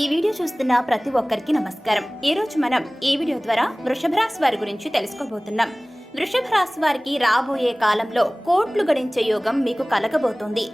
ఈ వీడియో చూస్తున్న ప్రతి ఒక్కరికి నమస్కారం. ఈ రోజు మనం ఈ వీడియో ద్వారా వృషభ రాశి వారి గురించి తెలుసుకోబోతున్నాం. వృషభ రాశి వారికి రాబోయే కాలంలో కోట్లు గడించే యోగం మీకు కలగబోతుంది.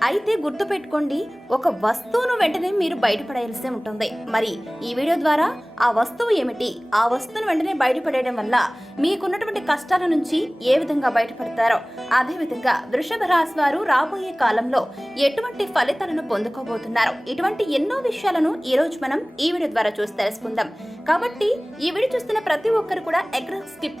అయితే గుర్తుపెట్టుకోండి ఒక వస్తువును వెంటనే మీరు బయటపడేయాల్సి ఉంటుంది. మరి ఈ వీడియో ద్వారా ఆ వస్తువు ఏమిటి? ఆ వస్తువును వెంటనే బయటపడేయడం వల్ల మీకున్నటువంటి కష్టాల నుంచి ఏ విధంగా బయటపడతారో అదే విధంగా వృషభ రాశి వారు రాబోయే కాలంలో ఎటువంటి ఫలితాలను పొందుకోబోతున్నారు? ఇటువంటి ఎన్నో విషయాలను ఈ రోజు మనం ఈ వీడియో ద్వారా చూసి తెలుసుకుందాం. కాబట్టి ఈ వీడియో చూస్తున్న ప్రతి ఒక్కరు కూడా ఎక్కడ స్కిప్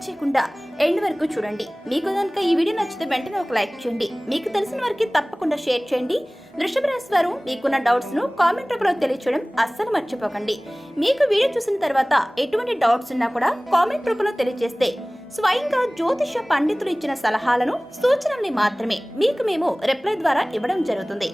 చేయకుండా ఎండ్ వరకు చూడండి. మీకు కనుక ఈ వీడియో నచ్చితే వెంటనే ఒక లైక్ చేయండి. మీకు తెలిసిన వారికి తప్పకుండా షేర్ చేయండి. వృషభరాశి వారు మీకున్న డౌట్స్ను కామెంట్ రూపంలో తెలియచేయడం అస్సలు మర్చిపోకండి. మీకు వీడియో చూసిన తర్వాత ఎటువంటి డౌట్స్ ఉన్నా కూడా కామెంట్ రూపంలో తెలియజేస్తే స్వయంగా జ్యోతిష పండితులు ఇచ్చిన సలహాలను సూచనల్ని మాత్రమే మీకు మేము రిప్లై ద్వారా ఇవ్వడం జరుగుతుంది.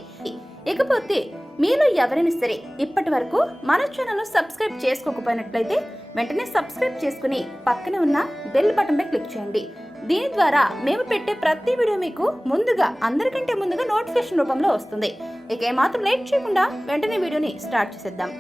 ఇకపోతే మీలో ఎవరైనా సరే ఇప్పటి వరకు మన ఛానల్ను సబ్స్క్రైబ్ చేసుకోకపోయినట్లయితే వెంటనే సబ్స్క్రైబ్ చేసుకుని పక్కనే ఉన్న బెల్ బటన్పై క్లిక్ చేయండి. దీని ద్వారా మేము పెట్టే ప్రతి వీడియో మీకు ముందుగా అందరికంటే ముందుగా నోటిఫికేషన్ రూపంలో వస్తుంది. ఇక ఏమాత్రం లేట్ చేయకుండా వెంటనే వీడియోని స్టార్ట్ చేసేద్దాం.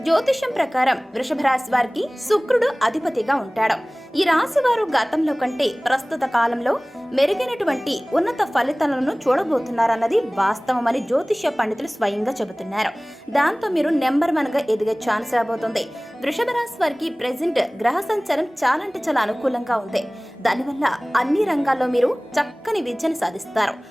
జ్యోతిషం ప్రకారం వృషభ రాశి వారికి శుక్రుడు అధిపతిగా ఉంటాడు. ఈ రాశి వారు గతంలో కంటే ప్రస్తుత కాలంలో మెరుగైనటువంటి ఉన్నత ఫలితాలను చూడబోతున్నారన్నది వాస్తవమని జ్యోతిష పండితులు స్వయంగా చెబుతున్నారు. దాంతో మీరు నెంబర్ వన్గా ఎదిగే ఛాన్స్ రాబోతుంది. వృషభ రాశి వారికి ప్రెసెంట్ గ్రహ సంచారం చాలా అంటే చాలా అనుకూలంగా ఉంది. దానివల్ల అన్ని రంగాల్లో మీరు చక్కని విద్యను సాధిస్తారు.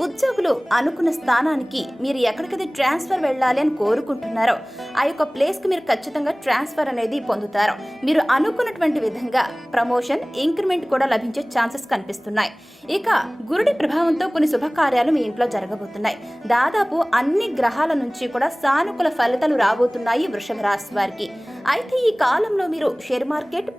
ఉద్యోగులు అనుకున్న స్థానానికి మీరు ఎక్కడికైతే ట్రాన్స్ఫర్ వెళ్ళాలి అని కోరుకుంటున్నారో ఆ యొక్క ప్లేస్కి మీరు ఖచ్చితంగా ట్రాన్స్ఫర్ అనేది పొందుతారు. మీరు అనుకున్నటువంటి విధంగా ప్రమోషన్ ఇంక్రిమెంట్ కూడా లభించే ఛాన్సెస్ కనిపిస్తున్నాయి. ఇక గురుడి ప్రభావంతో కొన్ని శుభకార్యాలు మీ ఇంట్లో జరగబోతున్నాయి. దాదాపు అన్ని గ్రహాల నుంచి కూడా సానుకూల ఫలితాలు రాబోతున్నాయి వృషభ రాశి వారికి. అయితే ఈ కాలంలో మీరు షేర్ మార్కెట్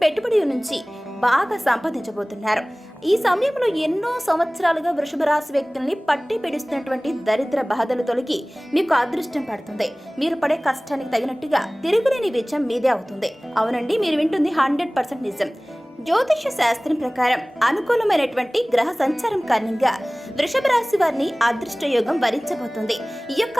పెట్టుబడి నుంచి బాగా సంపాదించబోతున్నారు. ఈ సమయంలో ఎన్నో సంవత్సరాలుగా వృషభ రాశి వ్యక్తుల్ని పట్టి పిడుస్తున్నటువంటి దరిద్ర బాధలు తొలగి మీకు అదృష్టం పడుతుంది. మీరు పడే కష్టానికి తగినట్టుగా తిరుగులేని విజయం మీదే అవుతుంది. అవునండి మీరు వింటుంది హండ్రెడ్ పర్సెంట్ నిజం. జ్యోతిష శాస్త్రం ప్రకారం అనుకూలమైనటువంటి గ్రహ సంచారం కారణంగా వృషభ రాశి వారిని అదృష్ట యోగం వరించబోతుంది. ఈ యొక్క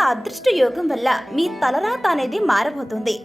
అదృష్ట యోగం వల్ల మీ తలరాత అనేది మారబోతుంది.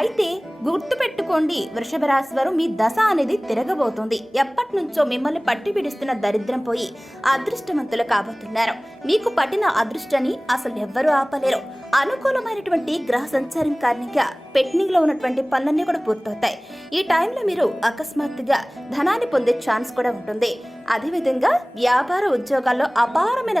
అయితే గుర్తు పెట్టుకోండి వృషభ రాశి వారు మీ దశ అనేది తిరగబోతుంది. ఎప్పటి నుంచో మిమ్మల్ని పట్టి పిడిస్తున్న దరిద్రం పోయి అదృష్టవంతులు కాబోతున్నారు. మీకు పట్టిన అదృష్టాన్ని అసలు ఎవ్వరూ ఆపలేరు. అనుకూలమైనటువంటి గ్రహ సంచారం కారణంగా పెట్నింగ్లో ఉన్నటువంటి పనులన్నీ కూడా పూర్తవుతాయి. ఈ టైంలో మీరు అకస్మాత్తుగా ధనాన్ని పొందే ఛాన్స్ కూడా ఉంటుంది. అదేవిధంగా వ్యాపార ఉద్యోగాల్లో అపారమైన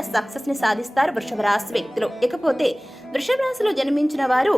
సక్సెస్ని సాధిస్తారు వృషభ రాశి వ్యక్తులు. ఇకపోతే వృషభ రాశిలో జన్మించిన వారు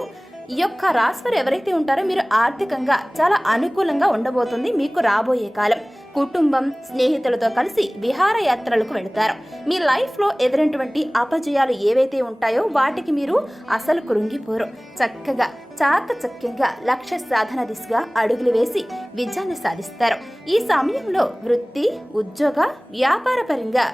ఈ యొక్క రాశివారు ఎవరైతే ఉంటారో మీరు ఆర్థికంగా చాలా అనుకూలంగా ఉండబోతుంది మీకు రాబోయే కాలం. కుటుంబం స్నేహితులతో కలిసి విహారయాత్రలకు వెళతారు. మీ లైఫ్లో ఎదురైనటువంటి అపజయాలు ఏవైతే ఉంటాయో వాటికి మీరు అసలు కృంగిపోరు. చక్కగా చాకచక్యంగా లక్ష్య సాధన దిశగా అడుగులు వేసి విజయాన్ని సాధిస్తారు. ఈ సమయంలో వృత్తి ఉద్యోగ వ్యాపార పరంగా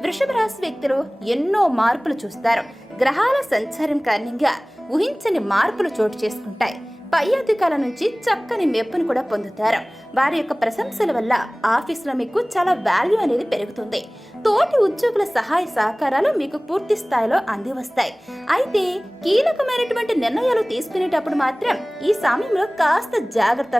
వృషభ రాశి వ్యక్తులు ఎన్నో మార్పులు చూస్తారు. గ్రహాల సంచారం కారణంగా ఊహించని మార్పులు చోటు చేసుకుంటాయి. పై అధికారుల నుంచి చక్కని మెప్పును కూడా పొందుతారు. వారి యొక్క ప్రశంసల వల్ల ఆఫీసులో మీకు చాలా వాల్యూ అనేది పెరుగుతుంది. తోటి ఉద్యోగుల సహాయ సహకారాలు మీకు పూర్తి స్థాయిలో అంది వస్తాయి అయితే కీలకమైనటువంటి నిర్ణయాలు తీసుకునేటప్పుడు మాత్రం ఈ సమయంలో కాస్త జాగ్రత్త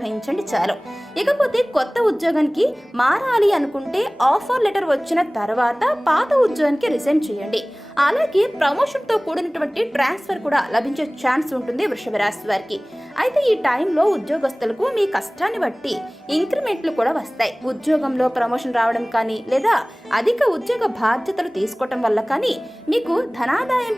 వహించండి చాలు. ఇకపోతే కొత్త ఉద్యోగానికి మారాలి అనుకుంటే ఆఫర్ లెటర్ వచ్చిన తర్వాత పాత ఉద్యోగానికి రిజైన్ చేయండి. అలాగే ప్రమోషన్తో కూడినటువంటి ట్రాన్స్ఫర్ కూడా లభించే ఛాన్స్ ఉంటుంది వృషభ రాశి వారికి. అయితే ఈ టైంలో ఉద్యోగస్తులకు మీ కష్టాన్ని బట్టి ఇంక్రిమెంట్లు కూడా వస్తాయి. ఉద్యోగంలో ప్రమోషన్ రావడం కానీ లేదా అధిక ఉద్యోగ బాధ్యతలు తీసుకోవటం వల్ల కానీ మీకు ధనాదాయం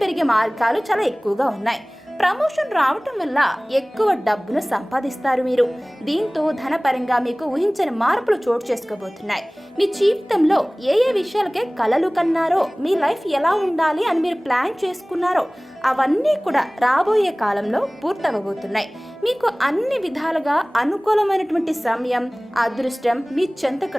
పెరిగే మార్గాలు చాలా ఎక్కువగా ఉన్నాయి. ప్రమోషన్ రావటం వల్ల ఎక్కువ డబ్బును సంపాదిస్తారు మీరు. దీంతో ధనపరంగా మీకు ఊహించని మార్పులు చోటు చేసుకోబోతున్నాయి. మీ జీవితంలో ఏ ఏ విషయాలకే కలలు కన్నారో మీ లైఫ్ ఎలా ఉండాలి అని మీరు ప్లాన్ చేసుకున్నారో అవన్నీ కూడా రాబోయే కాలంలో పూర్తవబోతున్నాయి. మీకు అన్ని విధాలుగా అనుకూలమైనటువంటి సమయం అదృష్టం మీ చెంతకు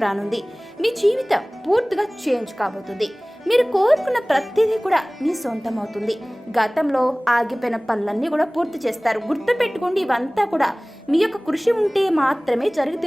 రానుంది. మీ జీవితం పూర్తిగా చేంజ్ కాబోతుంది. మీరు కోరుకున్న ప్రతిదీ కూడా మీ సొంతం అవుతుంది గతంలో ఆగిపోయిన పనులన్నీ కూడా పూర్తి చేస్తారు. గుర్తు పెట్టుకోండి ఇవంతా కూడా మీ యొక్క కృషి ఉంటే మాత్రమే జరిగి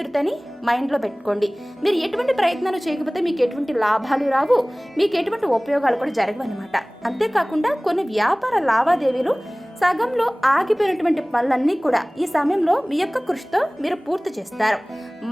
మైండ్లో పెట్టుకోండి. మీరు ఎటువంటి ప్రయత్నాలు చేయకపోతే మీకు ఎటువంటి లాభాలు రావు మీకు ఎటువంటి ఉపయోగాలు కూడా జరగవు అనమాట అంతేకాకుండా కొన్ని వ్యాపార లావాదేవీలు సగంలో ఆగిపోయినటువంటి పనులన్నీ కూడా ఈ సమయంలో మీ యొక్క కృషితో మీరు పూర్తి చేస్తారు.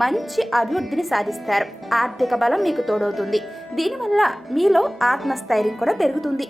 మంచి అభివృద్ధిని సాధిస్తారు. ఆర్థిక బలం మీకు తోడవుతుంది. దీనివల్ల మీలో ఆత్మస్థైర్యం కూడా పెరుగుతుంది.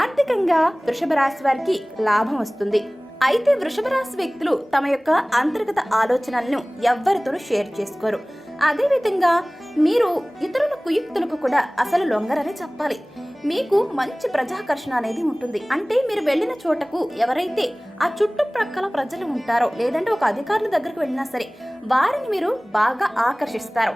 ఆర్థికంగా వృషభ రాశి వారికి లాభం వస్తుంది. అయితే వృషభ రాశి వ్యక్తులు తమ యొక్క అంతర్గత ఆలోచనలను ఎవ్వరితోనూ షేర్ చేసుకోరు. అదేవిధంగా మీరు ఇతరుల కుయుక్తులకు కూడా అసలు లొంగరని చెప్పాలి. మీకు మంచి ప్రజాకర్షణ అనేది ఉంటుంది. అంటే మీరు వెళ్ళిన చోటకు ఎవరైతే ఆ చుట్టుప్రక్కల ప్రజలు ఉంటారో లేదంటే ఒక అధికారుల దగ్గరకు వెళ్ళినా సరే వారిని మీరు బాగా ఆకర్షిస్తారు.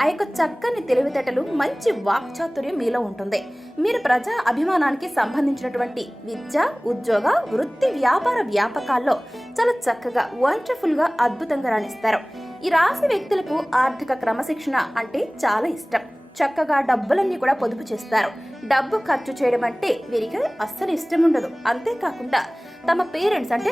ఆ యొక్క చక్కని తెలివితేటలు మంచి వాక్చాతుర్యం మీలో ఉంటుంది. మీరు ప్రజా అభిమానానికి సంబంధించినటువంటి విద్య ఉద్యోగ వృత్తి వ్యాపార వ్యాపకాల్లో చాలా చక్కగా వండర్ఫుల్గా అద్భుతంగా రాణిస్తారు. ఈ రాశి వ్యక్తులకు ఆర్థిక క్రమశిక్షణ అంటే చాలా ఇష్టం. చక్కగా డబ్బులన్నీ కూడా పొదుపు చేస్తారు. డబ్బు ఖర్చు చేయడం అంటే వీరికి అస్సలు ఇష్టం ఉండదు. అంతేకాకుండా తమ పేరెంట్స్ అంటే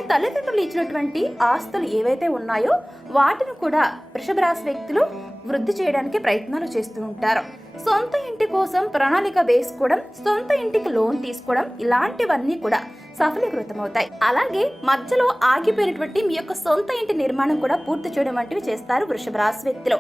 తల్లిదండ్రులు ఇచ్చినటువంటి ఆస్తులు ఏవైతే ఉన్నాయో వాటిని కూడా వృషభ రాశి వ్యక్తులు వృద్ధి చేయడానికి ప్రయత్నాలు చేస్తూ ఉంటారు. సొంత ఇంటి కోసం ప్రణాళిక వేసుకోవడం సొంత ఇంటికి లోన్ తీసుకోవడం ఇలాంటివన్నీ కూడా సఫలీకృతమవుతాయి. అలాగే మధ్యలో ఆగిపోయినటువంటి మీ యొక్క సొంత ఇంటి నిర్మాణం కూడా పూర్తి చేయడం వంటివి చేస్తారు వృషభ రాశి వ్యక్తులు.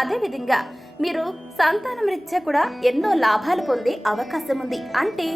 అదేవిధంగా మీరు సంతానం రీత్యా కూడా ఎన్నో లాభాలు పొందే అవకాశం అవకాశం ఉంది. అంటే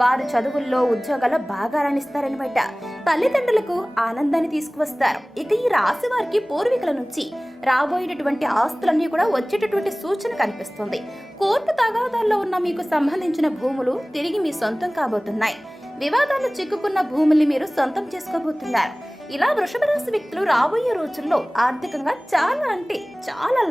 వారు చదువుల్లో ఉద్యోగాల్లో బాగా రాణిస్తారనమాట తల్లిదండ్రులకు ఆనందాన్ని తీసుకువస్తారు. ఇక ఈ రాశి వారికి పూర్వీకుల నుంచి రాబోయేటటువంటి ఆస్తులన్నీ కూడా వచ్చేటటువంటి సూచన కనిపిస్తుంది. కోర్టు తగాదాల్లో ఉన్న మీకు సంబంధించిన భూములు తిరిగి మీ సొంతం కాబోతున్నాయి. వివాదాలు చిక్కుకున్న భూముల్ని మీరు సొంతం చేసుకోబోతున్నారు. ఇలా వృషభ రాశి వ్యక్తులు రాబోయే రోజుల్లో ఆర్థికంగా చాలా అంటే చాలా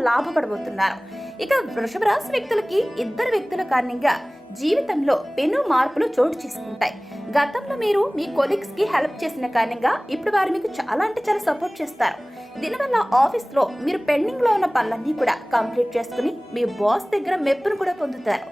లాభపడబోతున్నారు. ఇక వృషభ రాశి వ్యక్తులకి ఇద్దరు వ్యక్తుల కారణంగా జీవితంలో పెను మార్పులు చోటు చేసుకుంటాయి. గతంలో మీరు మీ కొలీగ్స్కి హెల్ప్ చేసిన కారణంగా ఇప్పుడు వారు మీకు చాలా అంటే చాలా సపోర్ట్ చేస్తారు. దీనివల్ల ఆఫీస్లో మీరు పెండింగ్లో ఉన్న పనులన్నీ కూడా కంప్లీట్ చేసుకుని మీ బాస్ దగ్గర మెప్పును కూడా పొందుతారు.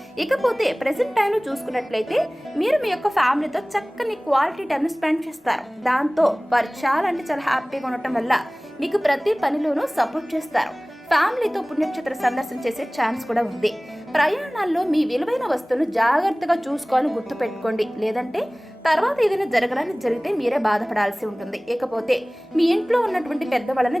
ఇకపోతే ప్రెసెంట్ టైంలో చూసుకున్నట్లయితే మీరు మీ యొక్క ఫ్యామిలీతో చక్కని క్వాలిటీ టైం స్పెండ్ చేస్తారు. దాంతో వారు చాలా అంటే చాలా హ్యాపీగా ఉండటం వల్ల మీకు ప్రతి పనిలోనూ సపోర్ట్ చేస్తారు. ఫ్యామిలీతో పుణ్యక్షేత్ర సందర్శన చేసే ఛాన్స్ కూడా ఉంది. ప్రయాణాల్లో మీ విలువైన వస్తువును జాగ్రత్తగా చూసుకోవాలని గుర్తు పెట్టుకోండి లేదంటే తర్వాత ఏదైనా జరగడానికి జరిగితే మీరే బాధపడాల్సి ఉంటుంది. ఇకపోతే మీ ఇంట్లో ఉన్నటువంటి పెద్దవాళ్ళని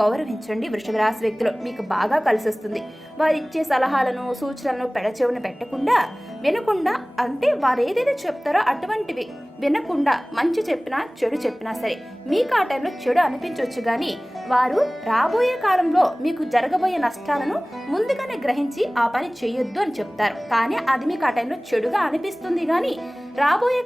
గౌరవించండి వృషభ రాశి వ్యక్తులు. మీకు బాగా కలిసి వస్తుంది వారు ఇచ్చే సలహాలను సూచనలను పెడచెవును పెట్టకుండా వినకుండా అంటే వారు ఏదైతే చెప్తారో అటువంటివి వినకుండా మంచి చెప్పినా చెడు చెప్పినా సరే మీకు ఆ టైంలో చెడు అనిపించవచ్చు కానీ వారు రాబోయే కాలంలో మీకు జరగబోయే నష్టాలను ముందుగానే గ్రహించి ఆ పని చేయొద్దు అని చెప్తారు. కానీ అది మీకు ఆ టైంలో చెడుగా అనిపిస్తుంది కానీ రాబోయే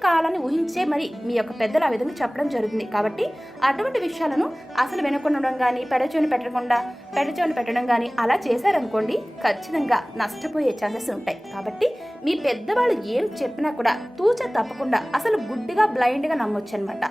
కాలాన్ని ఊహించే మరి మీ యొక్క పెద్దలు ఆ విధంగా చెప్పడం జరుగుతుంది. కాబట్టి అటువంటి విషయాలను అసలు వినకుండడం కానీ పెడచోని పెట్టకుండా పెడచోని పెట్టడం కానీ అలా చేశారనుకోండి ఖచ్చితంగా నష్టపోయే ఛాన్సెస్ ఉంటాయి. కాబట్టి మీ పెద్దవాళ్ళు ఏం చెప్పినా కూడా తూచ తప్పకుండా అసలు గుడ్డిగా బ్లైండ్గా నమ్మొచ్చు అనమాట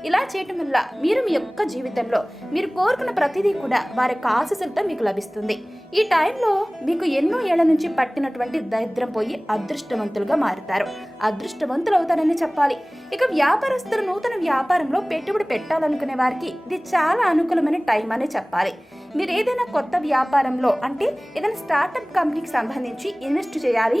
ఇలా చేయటం వల్ల మీరు మీ యొక్క జీవితంలో మీరు కోరుకున్న ప్రతిదీ కూడా వారి యొక్క ఆశీస్సులతో మీకు లభిస్తుంది. ఈ టైంలో మీకు ఎన్నో ఏళ్ళ నుంచి పట్టినటువంటి దరిద్రం పోయి అదృష్టవంతులుగా మారుతారు. అదృష్టవంతులు అవుతారని చెప్పాలి. ఇక వ్యాపారస్తులు నూతన వ్యాపారంలో పెట్టుబడి పెట్టాలనుకునే వారికి ఇది చాలా అనుకూలమైన టైం అనే చెప్పాలి. మీరు ఏదైనా కొత్త వ్యాపారంలో అంటే ఏదైనా స్టార్టప్ కంపెనీకి సంబంధించి ఇన్వెస్ట్ చేయాలి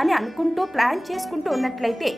అని అనుకుంటూ ప్లాన్ చేసుకుంటూ ఉన్నట్లయితే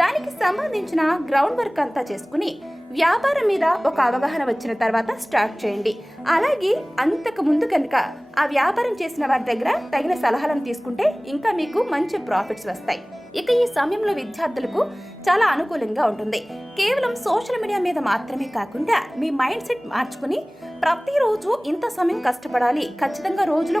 దానికి సంబంధించిన గ్రౌండ్ వర్క్ అంతా చేసుకుని వ్యాపారం మీద ఒక అవగాహన వచ్చిన తర్వాత స్టార్ట్ చేయండి. అలాగే అంతకు ముందు కనుక ఆ వ్యాపారం చేసిన వారి దగ్గర తగిన సలహాలను తీసుకుంటే ఇంకా మీకు మంచి ప్రాఫిట్స్ వస్తాయి. ఇక ఈ సమయంలో విద్యార్థులకు చాలా అనుకూలంగా ఉంటుంది. కేవలం సోషల్ మీడియా మీద మాత్రమే కాకుండా మీ మైండ్ సెట్ మార్చుకుని ప్రతిరోజు ఇంత సమయం కష్టపడాలి ఖచ్చితంగా రోజులో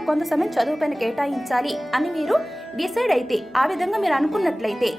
కొంత సమయం చదువుపైన కేటాయించాలి అని మీరు డిసైడ్ అయితే ఆ విధంగా మీరు అనుకున్నట్లయితే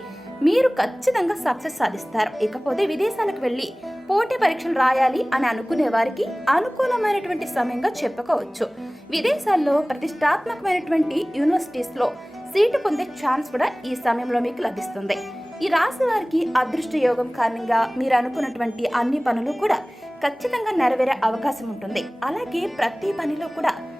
మీరు ఖచ్చితంగా సక్సెస్ సాధిస్తారు. ఇకపోతే విదేశాలకు వెళ్ళి పోటీ పరీక్షలు రాయాలి అని అనుకునే వారికి అనుకూలమైనటువంటి సమయంగా చెప్పుకోవచ్చు. విదేశాల్లో ప్రతిష్టాత్మకమైనటువంటి యూనివర్సిటీస్లో సీటు పొందే ఛాన్స్ కూడా ఈ సమయంలో మీకు లభిస్తుంది. ఈ రాశి వారికి అదృష్ట యోగం కారణంగా మీరు అనుకున్నటువంటి అన్ని పనులు కూడా ఖచ్చితంగా నెరవేరే అవకాశం ఉంటుంది. అలాగే ప్రతి పనిలో కూడా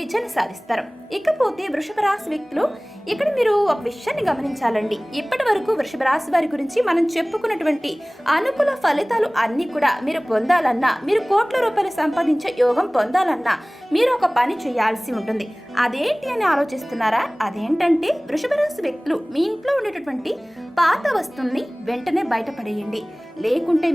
విజయాన్ని సాధిస్తారు. ఇకపోతే వృషభ రాశి వ్యక్తులు ఇక్కడ మీరు ఒక విషయాన్ని గమనించాలండి. ఇప్పటి వరకు వృషభ రాశి వారి గురించి మనం చెప్పుకున్నటువంటి అనుకూల ఫలితాలు అన్నీ కూడా మీరు పొందాలన్నా మీరు కోట్ల రూపాయలు సంపాదించే యోగం పొందాలన్నా మీరు ఒక పని చేయాల్సి ఉంటుంది. అదేంటి అని ఆలోచిస్తున్నారా? అదేంటంటే వృషభ రాశి వ్యక్తులు మీ ఇంట్లో ఉండేటటువంటి పాత వస్తువుల్ని వెంటనే బయటపడేయండి. లేకుంటే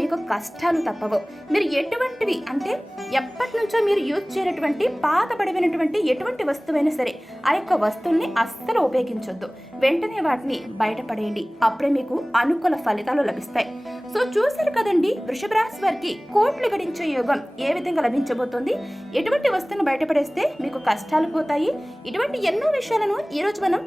మీకు కష్టాలు తప్పవు. మీరు ఎటువంటివి అంటే ఎప్పటి నుంచో మీరు యూజ్ చేయనటువంటి పాత పడిపోయినటువంటి ఎటువంటి వస్తువైనా సరే ఆ యొక్క వస్తువుల్ని అస్సలు ఉపయోగించొద్దు. వెంటనే వాటిని బయటపడేయండి. అప్పుడే మీకు అనుకూల ఫలితాలు లభిస్తాయి. సో చూశారు కదండి వృషభ రాశి వారికి కోట్లు గడించే యోగం ఏ విధంగా లభించబోతుంది? ఎటువంటి వస్తువును బయటపడేస్తే మీకు కష్టాలు పోతాయి? ఇటువంటి ఎన్నో విషయాలను ఈ రోజు మనం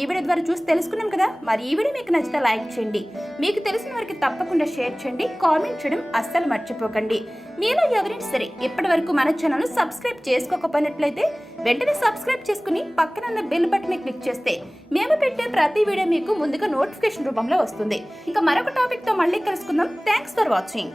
ఈ వీడియో ద్వారా చూసి తెలుసుకున్నాం కదా. మరి ఈ వీడియో మీకు నచ్చితే లైక్ చేయండి. మీకు తెలిసిన వారికి తప్పకుండా షేర్ చేయండి. కామెంట్ చేయడం అస్సలు మర్చిపోకండి. మీలో ఎవరైనా సరే. ఇప్పటి వరకు మన ఛానల్ సబ్స్క్రైబ్ చేసుకోకపోయినట్లయితే వెంటనే సబ్స్క్రైబ్ చేసుకుని పక్కన ఉన్న బెల్ బటన్ క్లిక్ చేస్తే మేము పెట్టే ప్రతి వీడియో మీకు ముందుగా నోటిఫికేషన్ రూపంలో వస్తుంది. ఇంకా మరొక టాపిక్తో మళ్ళీ కలుసుకుందాం. Thanks for watching.